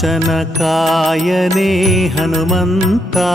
కాయనే హనుమంతా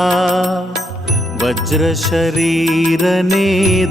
వజ్రశరీరనే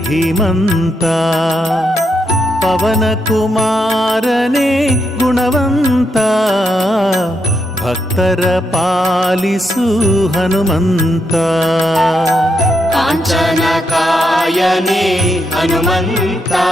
ధీమంతా పవనకుమారనే గుణవంతా భక్తర పాలిసు హనుమంత. కాంచనకాయనే హనుమంతా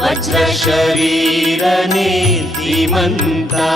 वज्रशरीरने धीमन्ता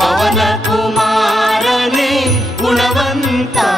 पवनकुमारने गुणवन्ता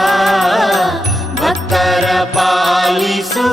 भक्तर पालिसु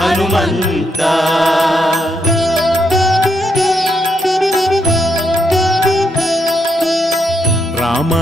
हनुमन्ता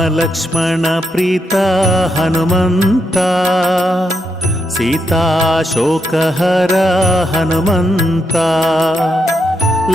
రామలక్ష్మణ ప్రీత హనుమంత సీతాశోకహర హనుమంత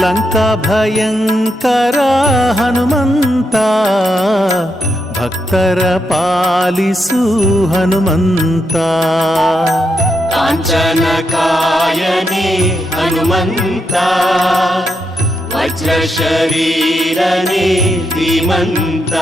లంకాభయంకర హనుమంత భక్తర పాలిసు హనుమంత. కాంచనకాయని హనుమంతా ವಜ್ರ ಶರೀರ ನೀಮಂತ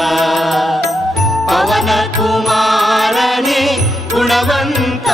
ಪವನ ಕುಮಾರಣಿ ಗುಣವಂತ.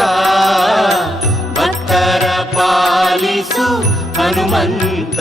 ಭಕ್ತರ ಪಾಲಿಸು ಹನುಮಂತ.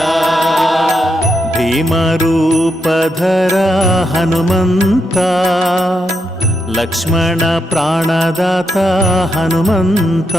ಭೀಮರೂಪಧರ ಹನುಮಂತ. ಲಕ್ಷ್ಮಣ ಪ್ರಾಣದಾತ ಹನುಮಂತ.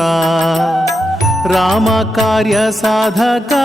रामकार्यसाधका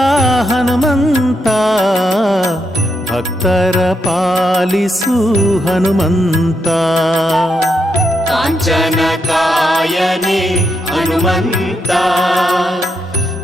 हनुमन्ता भक्तर पालिसु हनुमन्ता काञ्चनकायने हनुमन्ता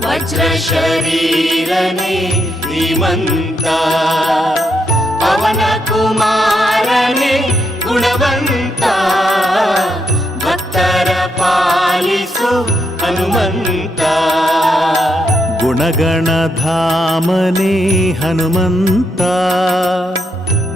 वज्रशरीरने धीमन्ता पवनकुमारने गुणवन्ता भक्तर पालिसु हनुमन्ता गणधामने हनुमन्ता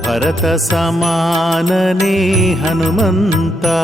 भरतसमानने हनुमन्ता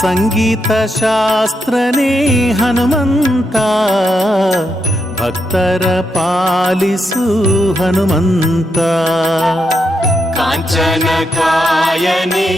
सङ्गीतशास्त्रने हनुमन्ता भक्तर पालिसु हनुमन्ता काञ्चनकायने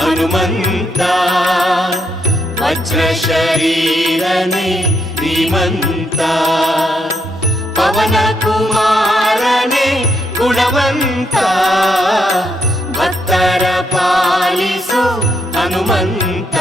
हनुमन्ता वज्रशरीरने శ్రీమంత. పవన కుమారనే గుణవంత. భక్ತರ పాలిసు హనుమంత.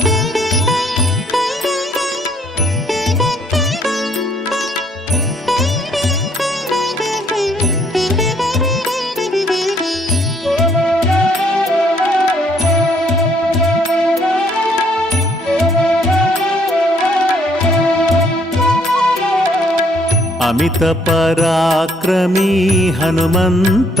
అమిత పరాక్రమీ హనుమంత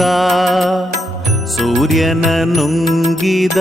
సూర్యన నుంగిద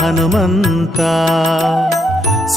హనుమంత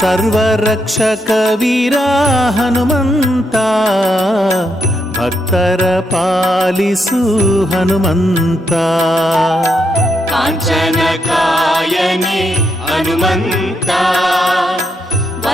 ಸರ್ವರಕ್ಷಕ ವೀರ ಹನುಮಂತ ಭಕ್ತರ ಪಾಲಿಸು ಹನುಮಂತ ಕಾಂಚನ ಕಾಯನೆ ಹನುಮಂತ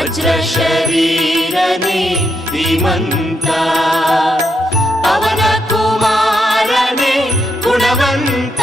ವಜ್ರಶರೀರನೇ ಧೀಮಂತ ಅವನ ಕುಮಾರನೇ ಗುಣವಂತ.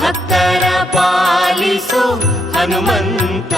ಭಕ್ತರ ಪಾಲಿಸು ಹನುಮಂತ.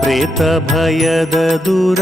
ಪ್ರೇತ ಭಯದ ದೂರ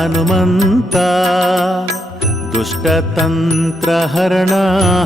ಹನುಮಂತ. ದುಷ್ಟತಂತ್ರ ಹರಣ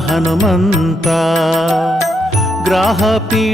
ಹನುಮಂತ. ग्राहपीडानाशका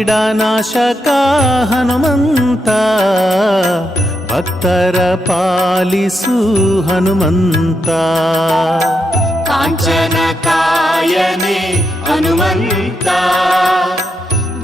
हनुमन्ता भक्तर पालिसु हनुमन्ता काञ्चनकायने हनुमन्ता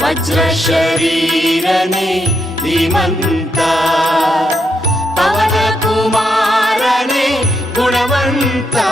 वज्रशरीरने धीमन्ता पवनकुमारने गुणवन्ता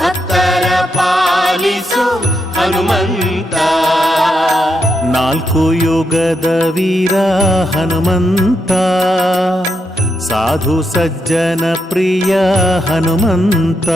भक्तर पालिसु ಹನುಮಂತ ನಾಲ್ಕು ಯುಗದ ವೀರ ಹನುಮಂತ ಸಾಧು ಸಜ್ಜನ ಪ್ರಿಯ ಹನುಮಂತ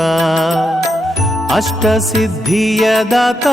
ಅಷ್ಟಸಿದ್ಧಿಯ ದಾತ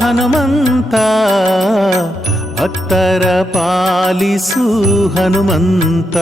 ಹನುಮಂತ ಭಕ್ತರ ಪಾಲಿಸು ಹನುಮಂತ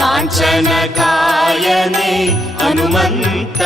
ಕಾಂಚನ ಕಾಯನೆ ಹನುಮಂತ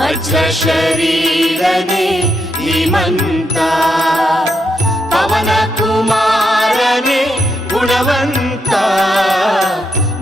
वज्रशरीरने धीमन्ता पवनकुमारने गुणवन्ता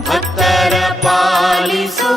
भक्तर पालिसु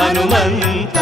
हनुमन्ता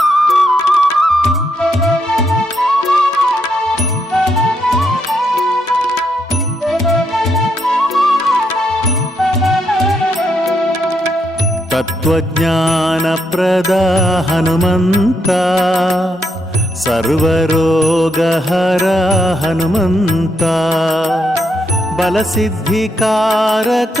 ಬಲಸಿದ್ಧಿಕಾರಕ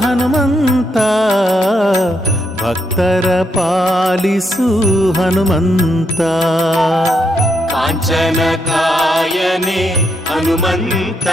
ಹನುಮಂತ ಭಕ್ತರ ಪಾಲಿಸು ಹನುಮಂತ ಕಾಂಚನ ಕಾಯನೆ ಹನುಮಂತ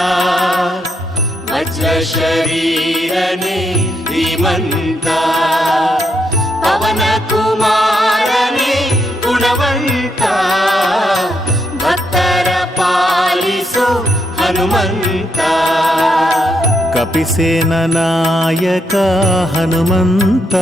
ವಜ್ರ ಶರೀರನೆ ಧೀಮಂತ ಪವನ ಕುಮಾರನೆ ಗುಣವಂತ ಭಕ್ತರ ಪಾಲಿಸು హనుమంత. కపిసేన నాయక హనుమంత.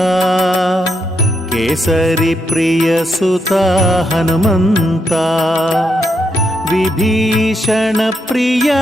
కేసరి ప్రియ సుత హనుమంత. విభీషణ ప్రియ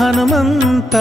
హనుమంత.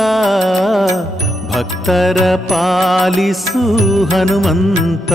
భక్తర పాలిసు హనుమంత.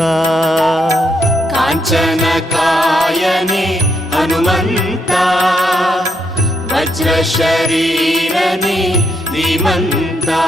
కాంచన కాయని హనుమంతా. वज्रशरीरनि धीमन्ता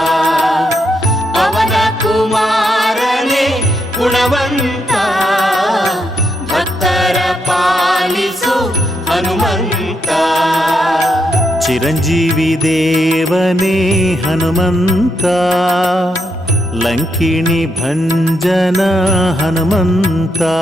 पवनकुमारने गुणवन्ता भक्तर पालिसु हनुमन्ता चिरञ्जीवि देवने हनुमन्ता लङ्किणि भञ्जना हनुमन्ता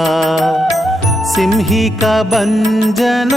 ಸಿಂಹಿಕ ಭಂಜನ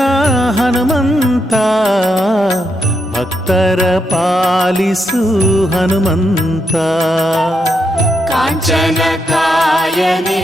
ಹನುಮಂತ ಭಕ್ತರ ಪಾಲಿಸು ಹನುಮಂತ ಕಾಂಚನ ಕಾಯನೆ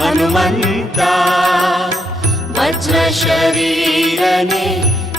ಹನುಮಂತ ವಜ್ರ ಶರೀರನೆ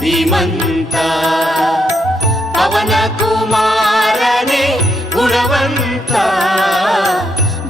ಧೀಮಂತ ಪವನ ಕುಮಾರನೆ ಗುಣವಂತ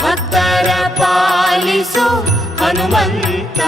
ಭಕ್ತರ ಪಾಲಿಸು హనుమంత.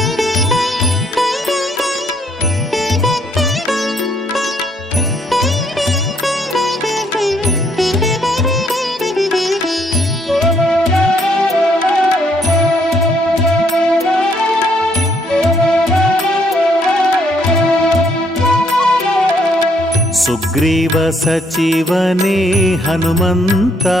సుగ్రీవ సచివనే హనుమంతా.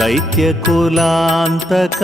దైత్యకులాంతక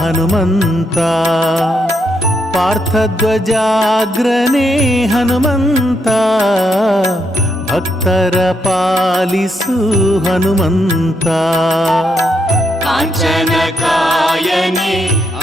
హనుమంత పార్థధ్వజాగ్రనే హనుమంత భక్తర పాలిసు హనుమంత. కాంచనకాయనే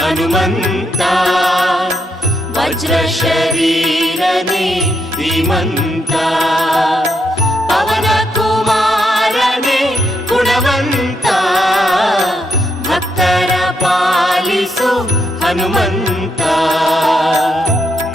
హనుమంత వజ్ర శరీరనే ధీమంతా. హనుమంత.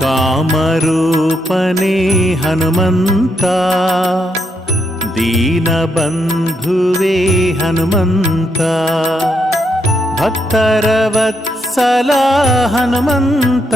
కామరూపనే హనుమంత. దీనబంధువే హనుమంత. భక్తరవత్సల హనుమంత.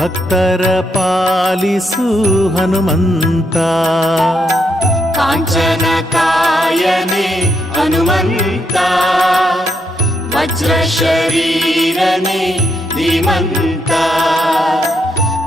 భక్తర పాలిసు హనుమంత. కాంచనకాయనే హనుమంతా. ಕಾಯನೆ ಹನುಮಂತ ವಜ್ರ ಶರೀರನೆ ಧೀಮಂತ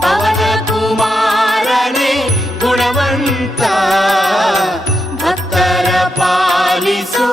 ಪವನ ಕುಮಾರನೆ ಗುಣವಂತ ಭಕ್ತರ ಪಾಲಿಸು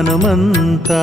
ಹನುಮಂತ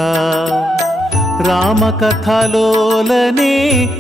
రామకథలోలనే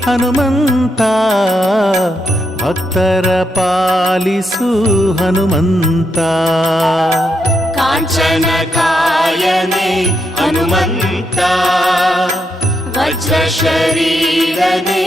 హనుమంత భక్తర పాలిసు హనుమంత. కాంచనకాయనే హనుమంత వజ్రశరీరనే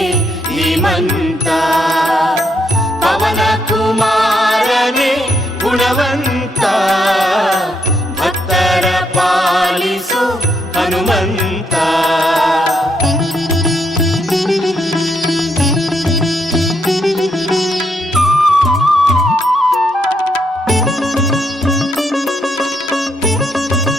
ధీమంత పవన కుమారనే గుణవంత భక్తర పాలిసు హనుమంతా.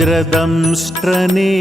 వజ్రదంష్ట్రనే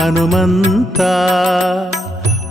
హనుమంత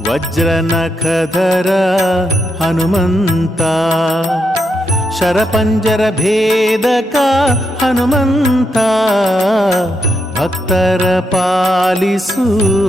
వజ్రనఖధర హనుమంత శరపంజర భేదక హనుమంత భక్తర పాలిసు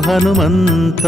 హనుమంత.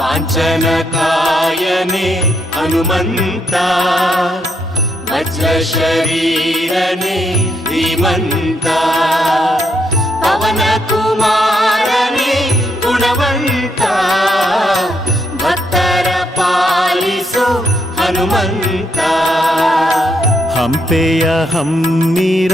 కాంచనకాయనే హనుమంతా ಪಚ್ಚ ಶರೀರನೆ ಶ್ರೀಮಂತ. ಪವನ ಕುಮಾರನೆ ಗುಣವಂತ. ಭತ್ತರ ಪಾಲಿಸು ಹನುಮಂತ. ಹಂಪೆಯ ಹಮ್ಮೀರ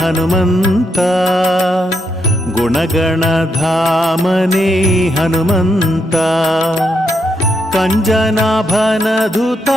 ಹನುಮಂತ. ಗುಣಗಣಧಾಮನೇ ಹನುಮಂತ. ಕಂಜನಾಭನಧುತ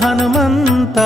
ಹನುಮಂತ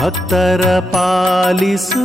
ಭಕ್ತರ ಪಾಲಿಸು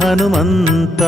ಹನುಮಂತ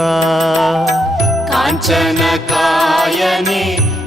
ಕಾಂಚನ ಕಾಯನೆ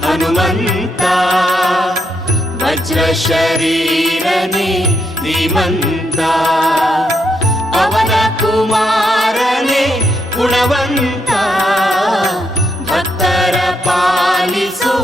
ಹನುಮಂತ ವಜ್ರ ಶರೀರನೆ ಧೀಮಂತ ಪವನ ಕುಮಾರನೆ ಗುಣವಂತ ಭಕ್ತರ ಪಾಲಿಸು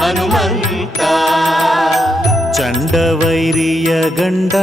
ಹನುಮಂತ ದಂಡವೈರಿಯಗಂಡ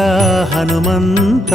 ಹನುಮಂತ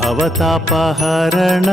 ಭವತಾಪಹರಣ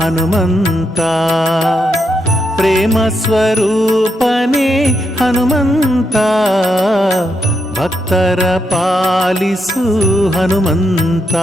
ಹನುಮಂತ ಪ್ರೇಮಸ್ವರೂಪನೇ ಹನುಮಂತ ಭಕ್ತರ ಪಾಲಿಸು ಹನುಮಂತ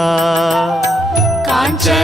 ಕಾಂಚನಕಾಯನೇ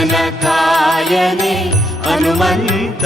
ಹನುಮಂತ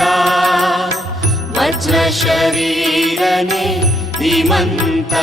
ವಜ್ರ ಶರೀರನೇ ధీమంత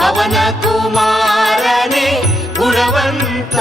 పవన కుమారనే గుణవంత.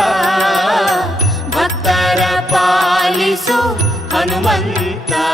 భక్తర పాలిసు హనుమంతా.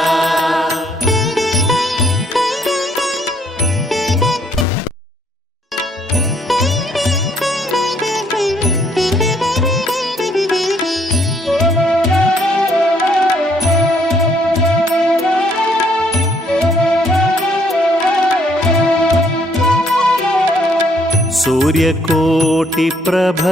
ಸೂರ್ಯಕೋಟಿ ಪ್ರಭ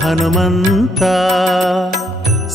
ಹನುಮಂತ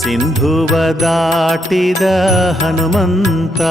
ಸಿಂಧುವ ದಾಟಿದ ಹನುಮಂತ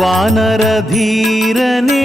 ವಾನರ ಧೀರನೇ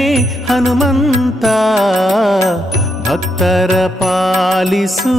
ಹನುಮಂತ ಭಕ್ತರ ಪಾಲಿಸು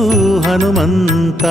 ಹನುಮಂತ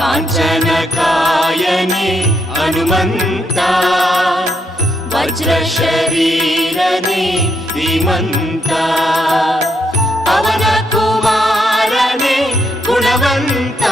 కాంచన కాయనే హనుమంత ವಜ್ರಶರೀರನೇ ಧೀಮಂತ. ಅವನ ಕುಮಾರನೇ ಗುಣವಂತ.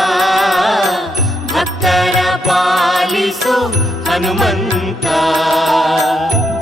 ಭಕ್ತರ ಪಾಲಿಸು ಹನುಮಂತ.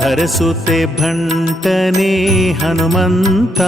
ಧರಿಸುತ್ತೆ ಭಂಟನೇ ಹನುಮಂತ.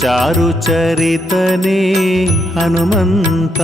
ಚಾರು ಚರಿತನೇ ಹನುಮಂತ.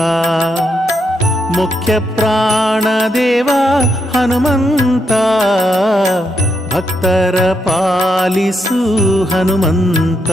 ಮುಖ್ಯ ಪ್ರಾಣದೇವ హనుమంతా భక్తర పాలిసు హనుమంత.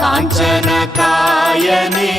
కాంచన కాయనే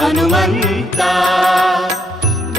హనుమంత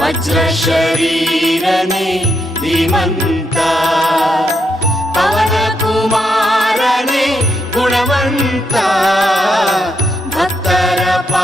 వజ్ర శరీరనే ధీమంత పవన కుమారనే గుణవంతా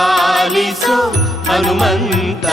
చాలిసో హనుమంత.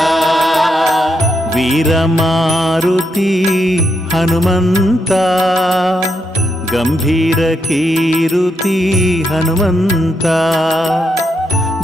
వీరమారుతి హనుమంత గంభీర కీరుతి హనుమంత.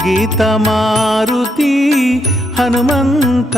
గీతమారుతి హనుమంత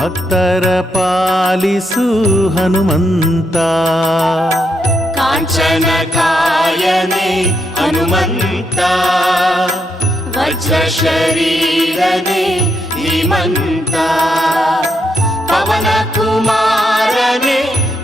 భక్తర పాలిసు హనుమంత. కాంచన కాయనే హనుమంతా. వజ్ర శరీరనే ధీమంత. పవన కుమారనే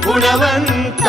గుణవంత.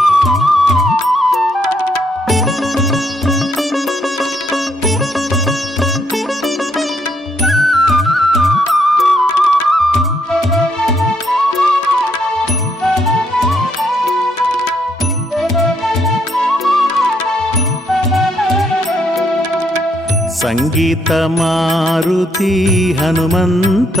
సంగీత మారుతి హనుమంత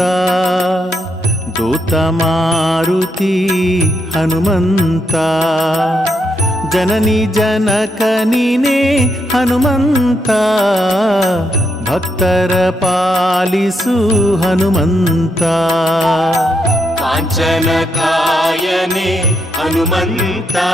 దూత మారుతి హనుమంత. జనని జనకనినే హనుమంత భక్తర పాలిసు హనుమంత. కాంచనకాయనే హనుమంతా.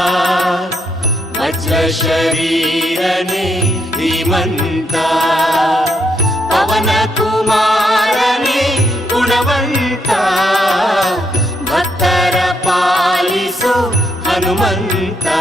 वज्र शरीरने धीमन्ता पवनकुमारने गुणवन्ता भक्तर पालिसु हनुमन्ता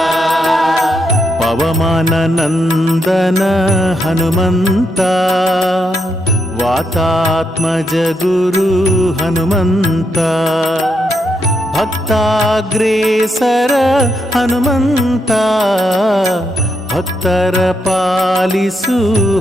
पवमाननन्दन हनुमन्ता वातात्मजगुरु हनुमन्ता भक्ताग्रेसर हनुमन्ता भक्तर पालिसु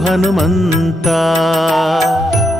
हनुमन्ता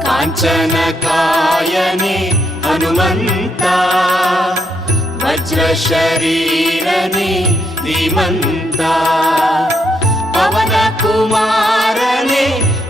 काञ्चनकायने हनुमन्ता वज्रशरीरने धीमन्ता पवनकुमारने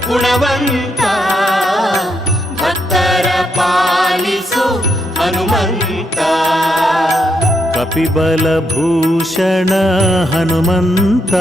गुणवन्ता भक्तर पालिसु హనుమంత. కపిబలభూషణ హనుమంత.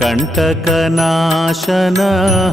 కంటకనాశన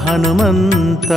హనుమంత.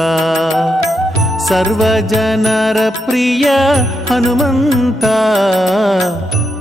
సర్వజనర ప్రియ హనుమంత.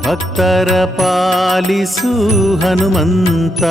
భక్తర పాలిసు హనుమంత.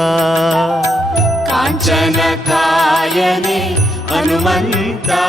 కాంచనకాయనే హనుమంతా.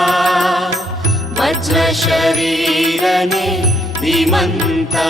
वज्रशरीरने धीमन्ता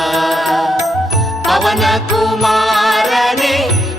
पवनकुमारने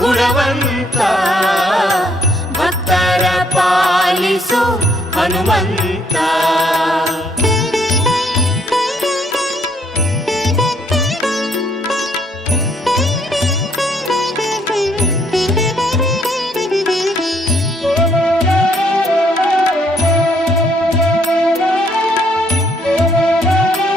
गुणवन्ता भक्तर पालिसु हनुमन्ता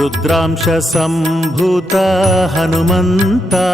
रुद्रांशसम्भूत हनुमन्ता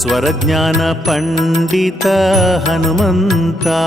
स्वरज्ञानपण्डित हनुमन्ता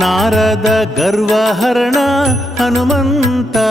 नारद गर्वहरण हनुमन्ता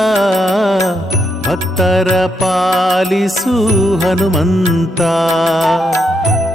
भक्तर पालिसु हनुमन्ता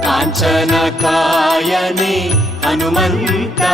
काञ्चनकायने हनुमन्ता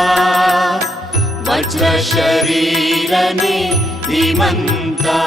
वज्रशरीरने बुद्धिमन्ता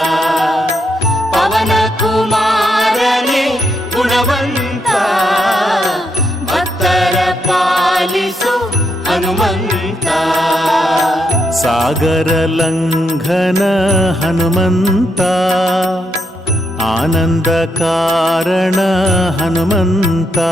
पवनकुमारने गुणवन्ता भक्तर पालिसु हनुमन्ता सागरलङ्घन हनुमन्ता आनन्दकारण हनुमन्ता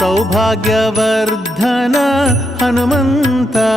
सौभाग्यवर्धन हनुमन्ता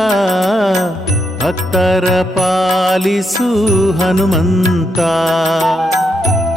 ಭಕ್ತರ ಪಾಲಿಸು ಹನುಮಂತ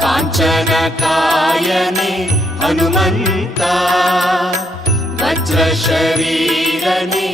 ಕಾಂಚನ ಕಾಯನೆ ಹನುಮಂತ ವಜ್ರ ಶರೀರನೆ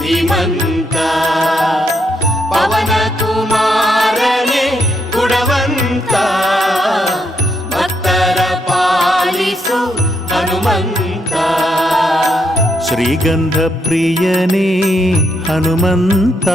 ಧೀಮಂತ ಪವನ ತುಮ ಶ್ರೀಗಂಧಪ್ರಿಯನೇ ಹನುಮಂತ,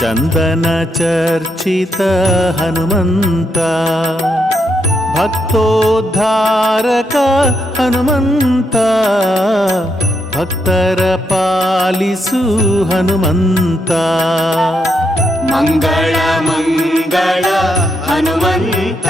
ಚಂದನ ಚರ್ಚಿತ ಹನುಮಂತ, ಭಕ್ತೋದ್ಧಾರಕ ಹನುಮಂತ, ಭಕ್ತರ ಪಾಲಿಸು ಹನುಮಂತ. ಮಂಗಳ ಮಂಗಳ ಹನುಮಂತ,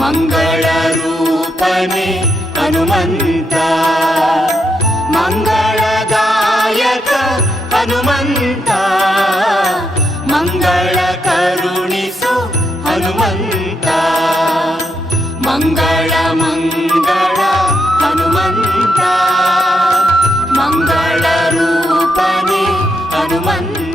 ಮಂಗಳ ರೂಪನೆ ಹನುಮಂತ.